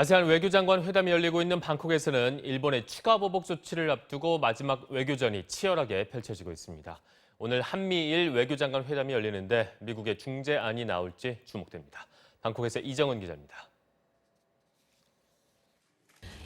아세안 외교장관 회담이 열리고 있는 방콕에서는 일본의 추가 보복 조치를 앞두고 마지막 외교전이 치열하게 펼쳐지고 있습니다. 오늘 한미일 외교장관 회담이 열리는데 미국의 중재안이 나올지 주목됩니다. 방콕에서 이정은 기자입니다.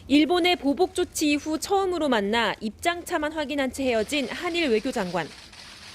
일본의 보복 조치 이후 처음으로 만나 입장차만 확인한 채 헤어진 한일 외교장관.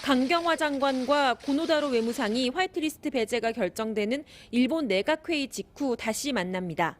강경화 장관과 고노다로 외무상이 화이트리스트 배제가 결정되는 일본 내각회의 직후 다시 만납니다.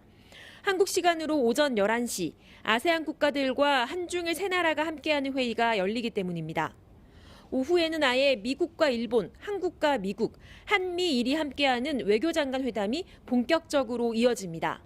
한국 시간으로 오전 11시 아세안 국가들과 한중일 세 나라가 함께하는 회의가 열리기 때문입니다. 오후에는 아예 미국과 일본, 한국과 미국, 한미일이 함께하는 외교장관 회담이 본격적으로 이어집니다.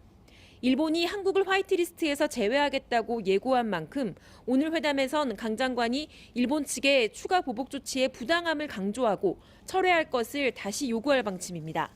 일본이 한국을 화이트리스트에서 제외하겠다고 예고한 만큼 오늘 회담에선 강 장관이 일본 측에 추가 보복 조치의 부당함을 강조하고 철회할 것을 다시 요구할 방침입니다.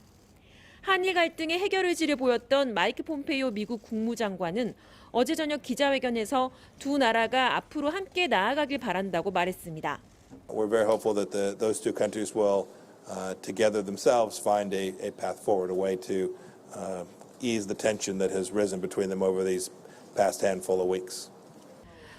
한일 갈등의 해결 의지를 보였던 마이크 폼페이오 미국 국무장관은 어제 저녁 기자회견에서 두 나라가 앞으로 함께 나아가길 바란다고 말했습니다. We're very hopeful that the, those two countries will, uh, together themselves, find a, a path forward, a way to uh, ease the tension that has risen between them over these past handful of weeks.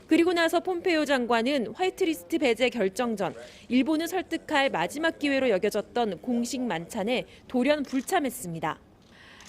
그리고 나서 폼페이오 장관은 화이트리스트 배제 결정 전 일본을 설득할 마지막 기회로 여겨졌던 공식 만찬에 돌연 불참했습니다.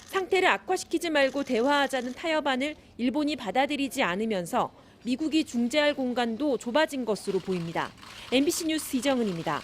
상태를 악화시키지 말고 대화하자는 타협안을 일본이 받아들이지 않으면서 미국이 중재할 공간도 좁아진 것으로 보입니다. MBC 뉴스 이정은입니다.